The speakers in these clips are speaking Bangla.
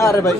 আরে ভাই।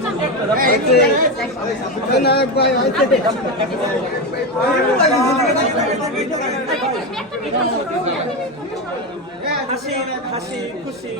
হাসি হাসি খুশি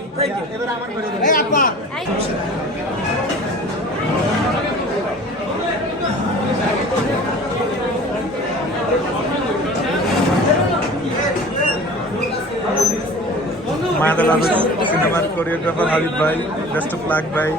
এবার আমার মায়াদাল আবেদ সিনেমার কোরিওগ্রাফার হাবিব ভাই বেস্ট ভাই।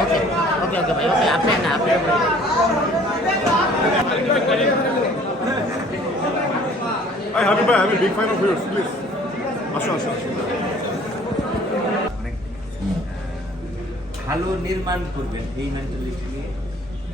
ওকে ওকে ওকে ভাই ওকে আপনি না আপনি Hi ভাই অফ আসো অনেক ভালো নির্মাণ করবেন এই মেন্টালিটি নিয়ে।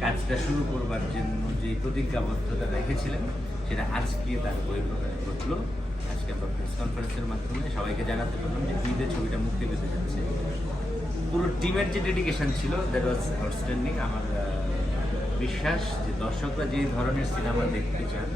কাজটা শুরু করবার জন্য যে প্রতিজ্ঞাবদ্ধতা রেখেছিলেন, সেটা আজকে তার বই বহিঃপ্রকাশ ঘটলো। আজকে আমরা প্রেস কনফারেন্সের মাধ্যমে সবাইকে জানাতে পারলাম যে ঈদে ছবিটা মুক্তি পেতে যাচ্ছে। পুরো টিমের যে ডেডিকেশন ছিল দ্যাট ওয়াজ আউটস্ট্যান্ডিং আমার বিশ্বাস যে দর্শকরা যে ধরনের সিনেমা দেখতে চান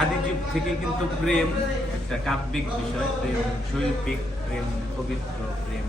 আদি যুগ থেকে কিন্তু প্রেম একটা কাব্যিক বিষয়, প্রেম, শৈল্পিক প্রেম, পবিত্র প্রেম।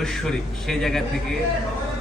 ঐশ্বরিক সেই জায়গা থেকে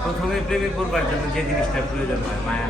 প্রথমে প্রেমে পড়বার জন্য যে জিনিসটার প্রয়োজন হয় মায়া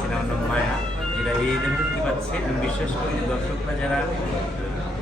সিনেমার নাম মায়া যেটা এই মুক্তি পাচ্ছে। আমি বিশ্বাস করি যে দর্শকরা যারা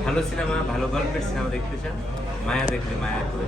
ভালো সিনেমা ভালো গল্পের সিনেমা দেখতে চান মায়া দেখলে মায়া করে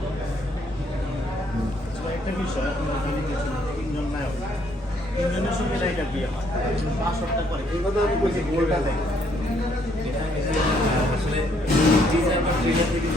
একটা বিষয় আপনারা যদি বলছেন তিনজন নায়ক তিনজনের সঙ্গে এটা বিয়ে হয়। পাঁচ সপ্তাহ পরে এই কথা আমি বলছি গোলটা দেয়। আসলে বা থেকে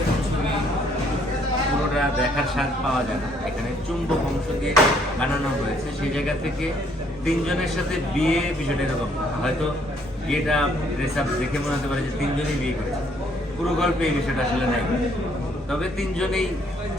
পুরোটা দেখার স্বাদ পাওয়া যায় না। এখানে চুম্বক অংশ দিয়ে বানানো হয়েছে। সেই জায়গা থেকে তিনজনের সাথে বিয়ে বিষয়টা এরকম হয়তো বিয়েটা রেসাপ দেখে মনে হতে পারে যে তিনজনেই বিয়ে করেছে। পুরো গল্পে এই বিষয়টা আসলে নাই। তবে তিনজনেই,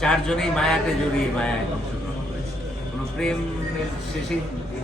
চারজনেই মায়াতে জড়িয়ে মায়া অংশগ্রহণ করেছে। কোনো প্রেমের শেষে তিন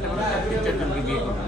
চারজনকে বিয়ে করবে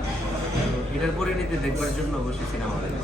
এটার পরিণতি দেখবার জন্য অবশ্যই সিনেমা লাগে